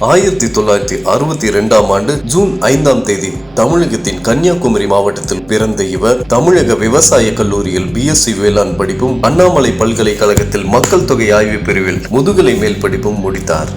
ஆயிரத்தி தொள்ளாயிரத்தி அறுபத்தி இரண்டாம் ஆண்டு ஜூன் ஐந்தாம் தேதி தமிழகத்தின் கன்னியாகுமரி மாவட்டத்தில் பிறந்த இவர் தமிழக விவசாய கல்லூரியில் பிஎஸ்சி வேளாண் படிப்பும் அண்ணாமலை பல்கலைக்கழகத்தில் மக்கள் தொகை ஆய்வு பிரிவில் முதுகலை மேல் படிப்பும் முடித்தார்.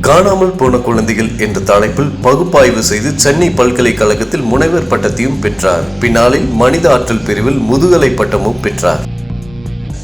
காணாமல் போன குழந்தைகள் என்ற தலைப்பில் பகுப்பாய்வு செய்து சென்னை பல்கலைக்கழகத்தில் முனைவர் பட்டத்தையும் பெற்றார். பின்னாளில் மனித ஆற்றல் பிரிவில் முதுகலை பட்டமும் பெற்றார்.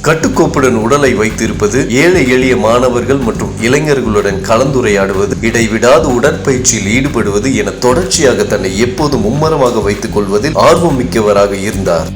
கட்டுக்கோப்புடன் உடலை வைத்திருப்பது ஏழை எளிய மாணவர்கள் மற்றும் இளைஞர்களுடன் கலந்துரையாடுவது இடைவிடாது உடற்பயிற்சியில் ஈடுபடுவது என தொடர்ச்சியாக தன்னை எப்போதும் மும்மரமாக வைத்துக் கொள்வதில் ஆர்வம் மிக்கவராக இருந்தார்.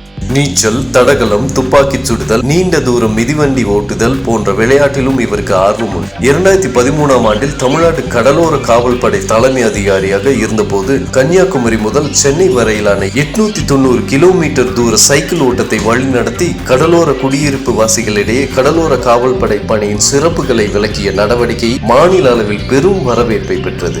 நீச்சல் தடகளம் துப்பாக்கி சுடுதல் நீண்ட தூரம் மிதிவண்டி ஓட்டுதல் போன்ற விளையாட்டிலும் இவருக்கு ஆர்வம் உண்டு இரண்டாயிரத்தி பதிமூணாம் ஆண்டில் தமிழ்நாடு கடலோர காவல்படை தலைமை அதிகாரியாக இருந்தபோது கன்னியாகுமரி முதல் சென்னை வரையிலான எட்நூத்தி தொண்ணூறு கிலோமீட்டர் தூர சைக்கிள் ஓட்டத்தை வழிநடத்தி கடலோர குடியிருப்பு வாசிகளிடையே கடலோர காவல்படை பணியின் சிறப்புகளை விளக்கிய நடவடிக்கை மாநில அளவில் பெரும் வரவேற்பை பெற்றது.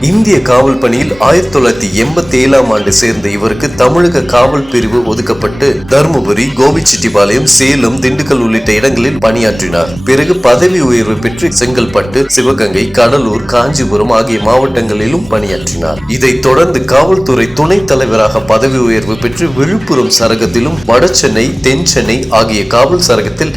இந்திய காவல் பணியில் ஆயிரத்தி தொள்ளாயிரத்தி எண்பத்தி ஏழாம் ஆண்டு சேர்ந்த இவருக்கு தமிழக காவல் பிரிவு ஒதுக்கப்பட்டு தருமபுரி செட்டிபாளையம் சேலம் திண்டுக்கல் உள்ளிட்ட இடங்களில் பணியாற்றினார். பிறகு பதவி உயர்வு பெற்று செங்கல்பட்டு சிவகங்கை கடலூர் காஞ்சிபுரம் ஆகிய மாவட்டங்களிலும் பணியாற்றினார். இதைத் தொடர்ந்து காவல்துறை துணைத் தலைவராக பதவி உயர்வு பெற்று விழுப்புரம் சரகத்திலும் வடசென்னை தென் சென்னை ஆகிய காவல் சரகத்தில்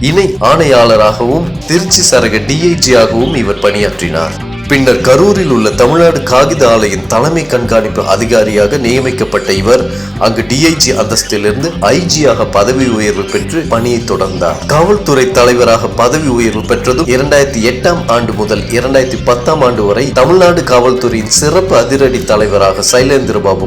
இணை ஆணையாளராகவும் திருச்சி சரக டிஐஜியாகவும் இவர் பணியாற்றினார். பின்னர் கரூரில் உள்ள தமிழ்நாடு காகித ஆலையின் தலைமை கண்காணிப்பு அதிகாரியாக நியமிக்கப்பட்ட இவர் அங்கு டிஐஜி அந்தஸ்திலிருந்து ஐஜியாக பதவி உயர்வு பெற்று பணியை தொடர்ந்தார். காவல்துறை தலைவராக பதவி உயர்வு பெற்றதும் இரண்டாயிரத்தி எட்டாம் ஆண்டு முதல் இரண்டாயிரத்தி பத்தாம் ஆண்டு வரை தமிழ்நாடு காவல்துறையின் சிறப்பு அதிரடி தலைவராக சைலேந்திர பாபு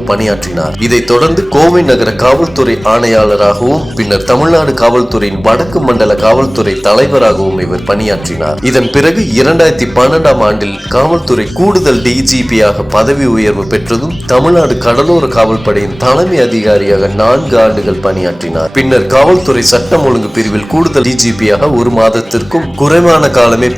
பணியாற்றினார். இதைத் தொடர்ந்து கோவை நகர காவல்துறை ஆணையாளராகவும் பின்னர் தமிழ்நாடு காவல்துறையின் வடக்கு மண்டல காவல்துறை தலைவராகவும் இவர் பணியாற்றினார். இதன் பிறகு இரண்டாயிரத்தி பன்னெண்டாம் ஆண்டில் காவல்துறை கூடுதல் டிஜிபியாக பதவி உயர்வு பெற்றதும் தமிழ்நாடு கடலோர காவல்படையின் தலைமை அதிகாரியாக நான்கு ஆண்டுகள் பணியாற்றினார். பின்னர் காவல்துறை சட்டம் ஒழுங்கு பிரிவில் கூடுதல் டிஜிபியாக ஒரு மாதத்திற்கும் குறைவான காலமே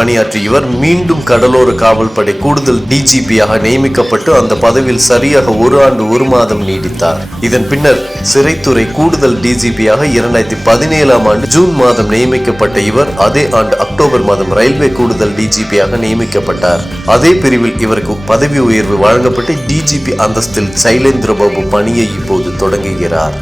பணியாற்றிய இவர் மீண்டும் கடலோர காவல்படை கூடுதல் டிஜிபியாக நியமிக்கப்பட்டு அந்த பதவியில் சரியாக ஒரு ஆண்டு ஒரு மாதம் நீடித்தார். இதன் பின்னர் சிறைத்துறை கூடுதல் டிஜிபியாக இரண்டாயிரத்தி பதினேழாம் ஆண்டு ஜூன் மாதம் நியமிக்கப்பட்ட இவர் அதே ஆண்டு அக்டோபர் மாதம் ரயில்வே கூடுதல் டிஜிபியாக நியமிக்கப்பட்டார். அதே பிரிவில் இவருக்கு பதவி உயர்வு வழங்கப்பட்டு டிஜிபி அந்தஸ்தில் சைலேந்திர பாபு பணியை இப்போது தொடங்குகிறார்.